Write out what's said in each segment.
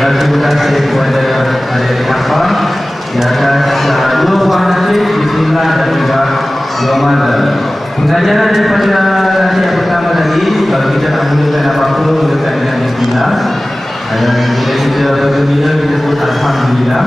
kasih kepada adik Kafar di atas dua buah nasi, Bismillah dan juga dua mala. Pengajaran daripada nasi yang pertama tadi, kalau kita nak mulakan apa-apa, mulakan dengan Bismillah. Dan bila kita bergembira, kita pun Alhamdulillah.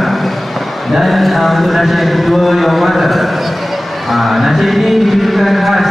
Dan uh, untuk nasi yang kedua, yang mala. Uh, nasi ini ditujukan khas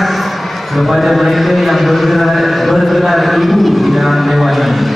kepada mereka yang bergelar, bergelar ibu dalam dewan ini.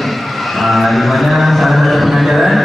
Uh, di mana satu pengajaran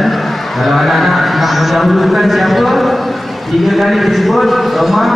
kalau anak-anak nak mendahulukan siapa tiga kali disebut lemah,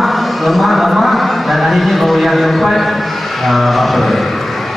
lemah, lemah dan akhirnya baru yang keempat uh, apa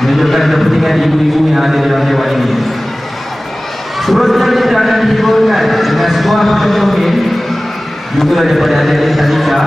menunjukkan kepentingan ibu-ibu yang ada dalam dewan ini. Seterusnya kita akan dihiburkan dengan sebuah fenomen juga daripada adik-adik Salika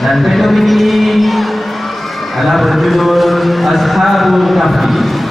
dan fenomen ini adalah berjudul Ashabul Kahfi.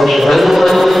Tercatat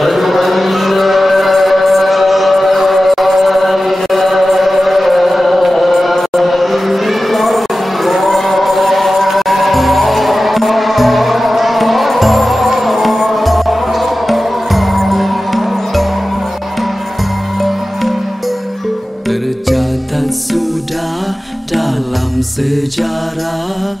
sejarah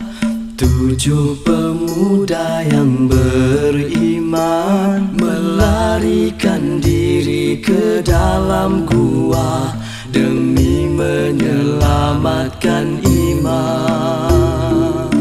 Tujuh pemuda yang beriman Melarikan diri ke dalam gua Demi menyelamatkan iman.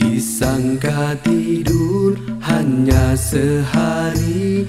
Disangka tidur hanya sehari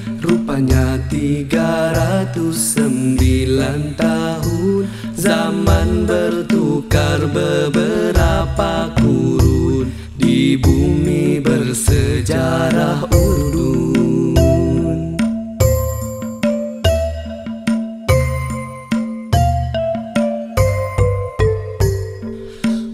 Rupanya tiga ratus sembilan tahun. Zaman bertukar beberapa kurun. Di bumi bersejarah urdun.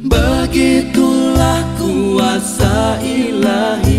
Begitulah kuasa ilahi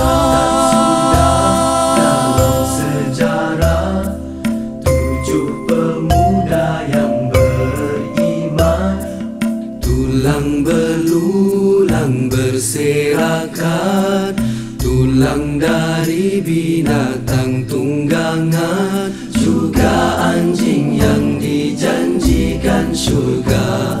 tulang belulang berserakan tulang dari binatang tunggangan. Juga anjing yang dijanjikan surga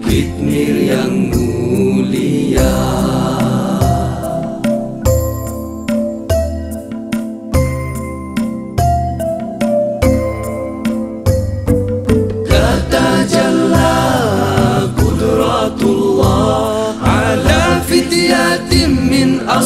Hitmir yang mulia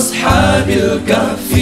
أصحاب الكهف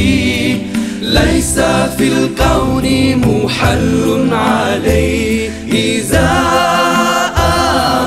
ليس في الكون محل عليه إذا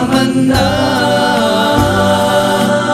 آمنا.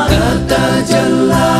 تتجلى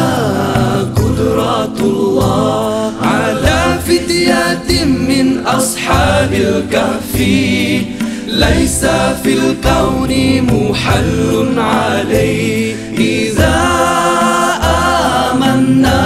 قدرة الله على فدية من أصحاب الكهف ليس في الكون محل عليه إذا آمنا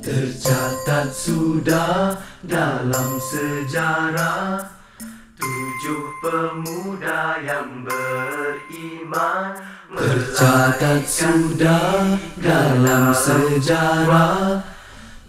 Tercatat sudah dalam sejarah Tujuh pemuda yang beriman Tercatat sudah dalam sejarah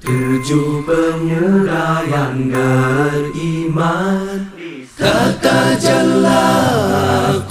Tujuh penguraian beriman تتجلى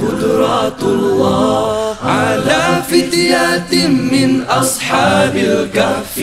قدرة الله على فتية من أصحاب الكهف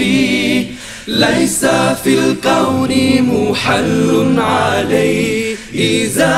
ليس في الكون محل عليه إذا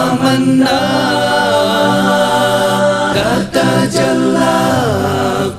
آمنا تتجلى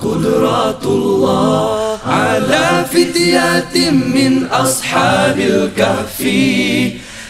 قدرات الله على فتية من أصحاب الكهف.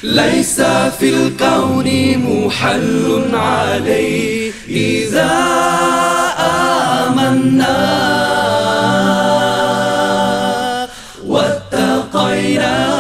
ليس في الكون محل عليه. إذا آمنا واتقينا